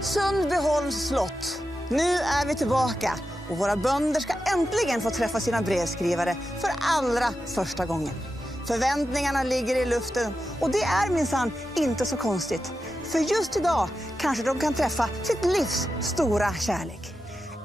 Sundbyholms slott. Nu är vi tillbaka och våra bönder ska äntligen få träffa sina brevskrivare för allra första gången. Förväntningarna ligger i luften och det är minsann inte så konstigt. För just idag kanske de kan träffa sitt livs stora kärlek.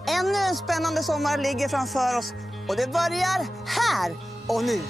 Ännu en spännande sommar ligger framför oss och det börjar här och nu.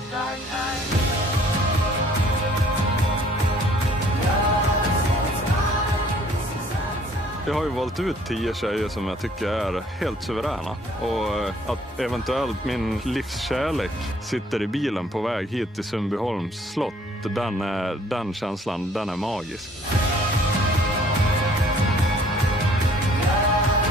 Jag har ju valt ut tio tjejer som jag tycker är helt suveräna. Och att eventuellt min livskärlek sitter i bilen på väg hit till Sundbyholms slott, den, är, den känslan, den är magisk.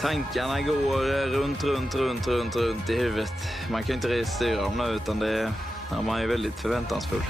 Tankarna går runt, runt, runt, runt, runt i huvudet. Man kan inte riktigt styra dem nu, utan det, ja, man är väldigt förväntansfull.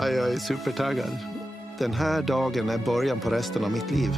Ja, jag är supertaggad. Den här dagen är början på resten av mitt liv.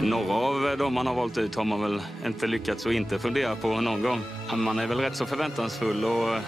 Några av dem man har valt ut har man väl inte lyckats att inte fundera på någon gång. Man är väl rätt så förväntansfull och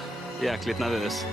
jäkligt nervös.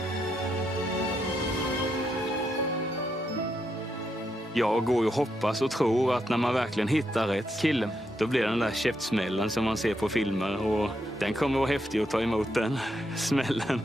Jag går ju och hoppas och tror att när man verkligen hittar rätt kille, då blir det den där käftsmällen som man ser på filmer och den kommer vara häftig att ta emot den smällen.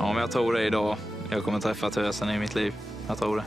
Ja, men jag tror det idag. Jag kommer träffa tösen i mitt liv. Jag tror det.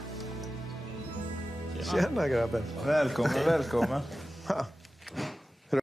Tjena grabben. Välkommen, välkommen.